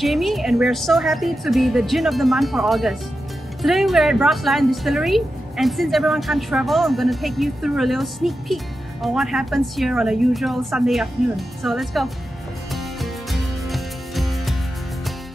Jamie, and we're so happy to be the gin of the month for August. Today we're at Brass Lion Distillery, and since everyone can't travel, I'm going to take you through a little sneak peek on what happens here on a usual Sunday afternoon. So let's go.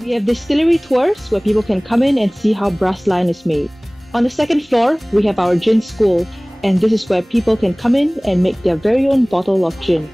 We have distillery tours where people can come in and see how Brass Lion is made. On the second floor, we have our gin school, and this is where people can come in and make their very own bottle of gin.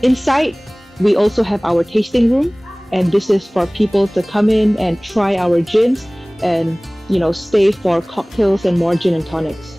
Inside, we also have our tasting room, and this is for people to come in and try our gins and you know stay for cocktails and more gin and tonics.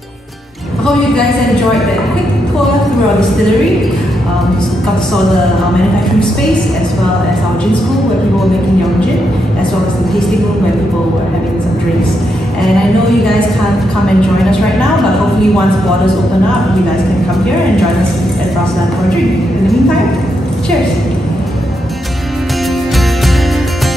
I hope you guys enjoyed that quick tour through our distillery. Um, got to saw the our manufacturing space as well as our gin school where people were making own gin, as well as the tasting room where people were having some drinks. And I know you guys can't come and join us right now, but hopefully once borders open up, you guys can come here and join us at Lion for a drink.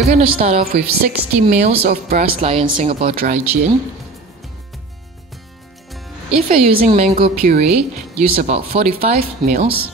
We're gonna start off with 60 ml of Brass Lion Singapore Dry Gin. If you're using mango puree, use about 45 ml.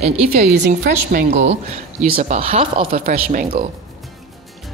And if you're using fresh mango, use about half of a fresh mango.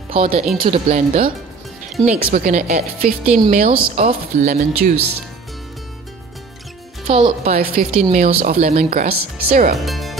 Pour that into the blender. Next, we're gonna add 15 ml of lemon juice, followed by 15 ml of lemongrass syrup.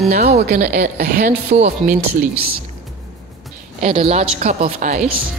And now we're gonna add a handful of mint leaves. Add a large cup of ice.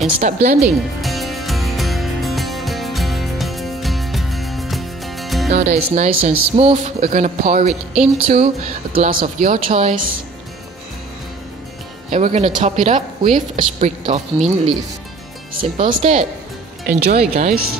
And start blending. Now that it's nice and smooth, we're gonna pour it into a glass of your choice. And we're gonna top it up with a sprig of mint leaf. Simple as that. Enjoy guys!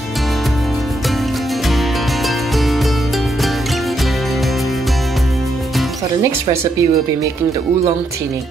For the next recipe, we'll be making the oolong tea-nic.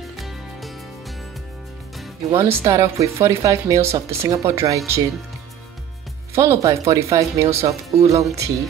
You want to start off with 45 ml of the Singapore dry gin, followed by 45 ml of oolong tea,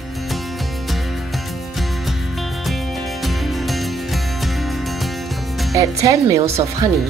add 10 ml of honey,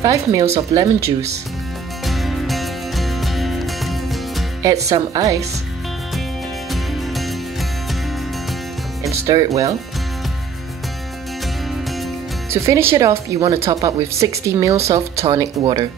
5 ml of lemon juice, add some ice, stir it well. To finish it off, you want to top up with 60 ml of tonic water.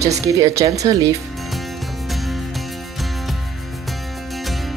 Just give it a gentle leaf.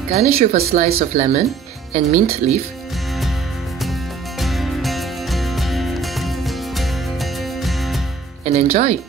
Garnish with a slice of lemon and mint leaf. And enjoy!